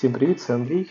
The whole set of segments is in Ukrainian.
Всім привіт, це Андрій.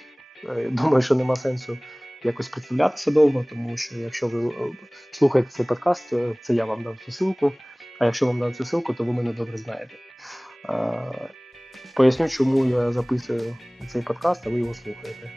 Е, думаю, що нема сенсу якось представлятися довго, тому що якщо ви е, слухаєте цей подкаст, е, це я вам дав цю ссылку, а якщо вам дав цю ссылку, то ви мене добре знаєте. Поясню, чому я записую цей подкаст, а ви його слухаєте.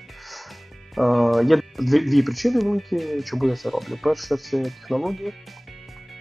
Є дві, дві причини великі, чому я це роблю. Перше, це технології.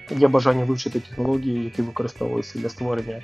Є бажання вивчити технології, які використовуються для створення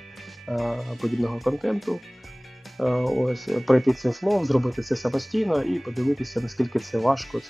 подібного контенту. Е, ось пройти цей flow, зробити це самостійно і подивитися, наскільки це важко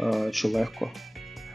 е, чи легко.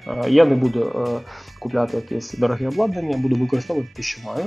Е, я не буду купляти якесь дороге обладнання, буду використовувати те, що маю.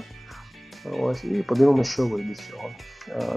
Ось, І подивимося, що вийде з цього.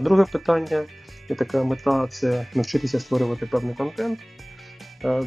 Друге питання є така мета це навчитися створювати певний контент.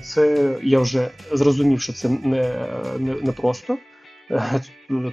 Це я вже зрозумів, що це не, не, не просто.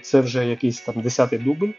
Це вже якийсь там десятий дубль,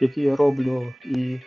який я роблю. І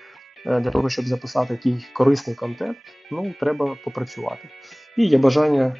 для того, щоб записати такий корисний контент, ну, треба попрацювати. І є бажання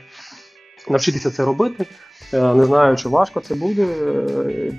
навчитися це робити. Е, не знаю, чи важко це буде,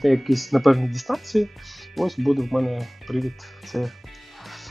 це якісь на певній дистанції. Ось буде в мене привід це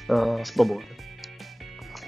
е, спробувати.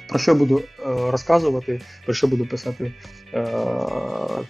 Про що буду е, розказувати, про що буду писати е,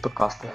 подкасти.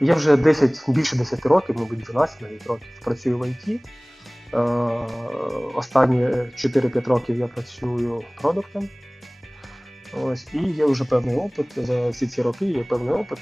Я вже 10, більше 10 років, мабуть, 12 навіть років працюю в ІТ. Е, останні 4-5 років я працюю продуктом. Ось, І є вже певний опит. За всі ці роки є певний опит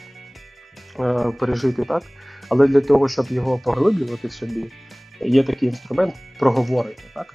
е, пережити так. Але для того, щоб його поглиблювати в собі, є такий інструмент проговорити. так.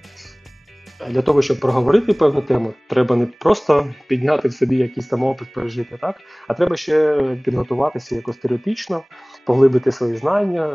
Для того, щоб проговорити певну тему, треба не просто підняти в собі якийсь там опит пережити, так, а треба ще підготуватися якось теоретично, поглибити свої знання,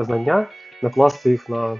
е, знання накласти їх на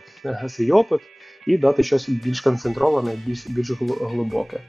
свій опит і дати щось більш концентроване, більш більш глибоке.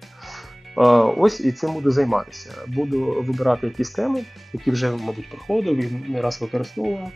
Ось і цим буду займатися. Буду вибирати якісь теми, які вже, мабуть, проходив і не раз використовував,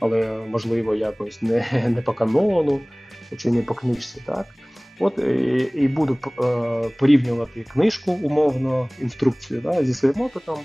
але можливо якось не не по канону чи не по книжці. так. От І і буду е, порівнювати книжку умовно, інструкцію да, зі своїм опитом,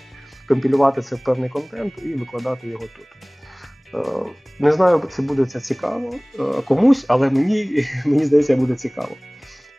компілювати це в певний контент і викладати його тут. Е, не знаю, чи буде це цікаво е, комусь, але мені мені здається, буде цікаво.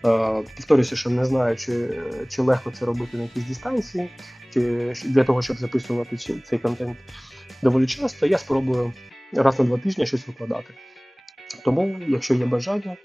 Е, повторюся, що не знаю, чи чи легко це робити на якійсь дистанції, чи для того, щоб записувати цей контент доволі часто, я спробую раз на два тижні щось викладати. Тому, якщо є бажання,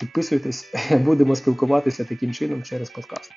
підписуйтесь, будемо спілкуватися таким чином через подкаст.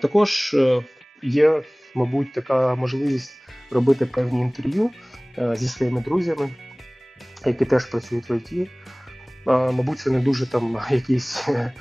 Також є, мабуть, така можливість робити певні інтерв'ю. Е, зі своїми друзями, які теж працюють в ІТ. Е, мабуть, це не дуже там якісь е,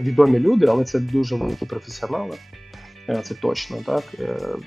відомі люди, але це дуже великі професіонали. Це точно, так.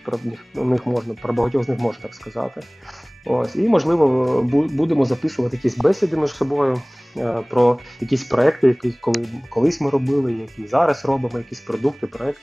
Про них, них можна, про багатьох з них можна так сказати. Ось, І, можливо, будемо записувати якісь бесіди між собою про якісь проекти, які коли, колись ми робили, які зараз робимо, якісь продукти, проекти.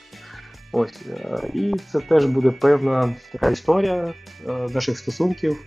Ось е, і це теж буде певна така історія е, наших стосунків,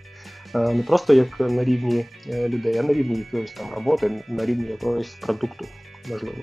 е, не просто як на рівні людей, а на рівні якоїсь там роботи, на рівні якогось продукту, можливо.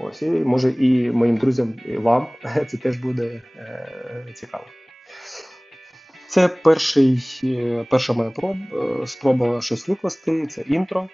Ось, і може і моїм друзям, і вам це теж буде цікаво. Це перший, перша моя проб, спроба щось викласти, це інтро.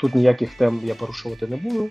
Тут ніяких тем я порушувати не буду.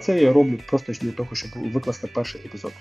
Це я роблю просто для того, щоб викласти перший епізод.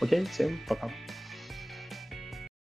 Окей, всім пока.